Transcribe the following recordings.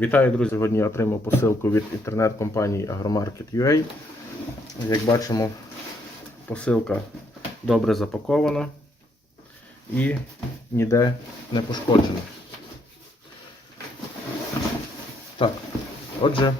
Вітаю, друзі! Сьогодні я отримав посилку від інтернет-компанії Agromarket.ua. Як бачимо, посилка добре запакована і ніде не пошкоджена. Так, отже,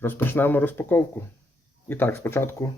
розпочнемо розпаковку. І так, спочатку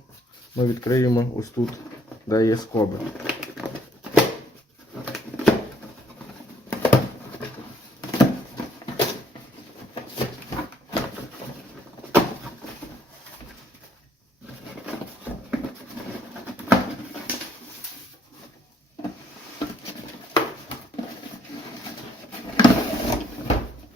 ми відкриємо ось тут, де є скоби.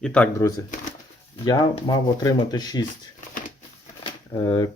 І так, друзі, я мав отримати 6, е,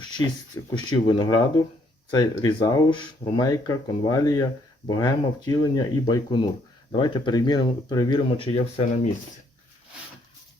6 кущів винограду. Це різауш, румейка, конвалія, богема, втілення і байконур. Давайте перевіримо, перевіримо, чи є все на місці.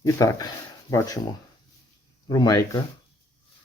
І так, бачимо румейка.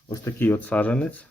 Ось такий от саджанець.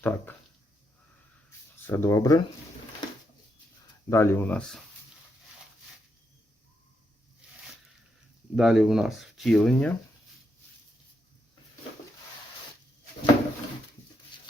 Так, все добре. Далі у нас Далі у нас втілення.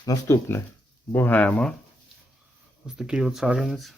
Наступне богема. Ось такий от саджанець.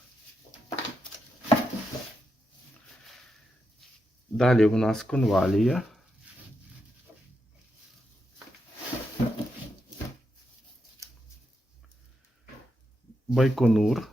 Далі у нас конвалія. Байконур.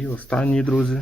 І останній, друзі,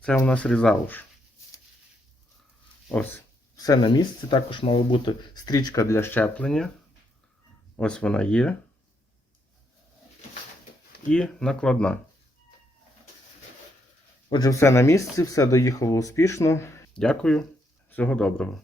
це у нас різауш. Ось, все на місці. Також мала бути стрічка для щеплення. Ось вона є. І накладна. Отже, все на місці, все доїхало успішно. Дякую, всього доброго.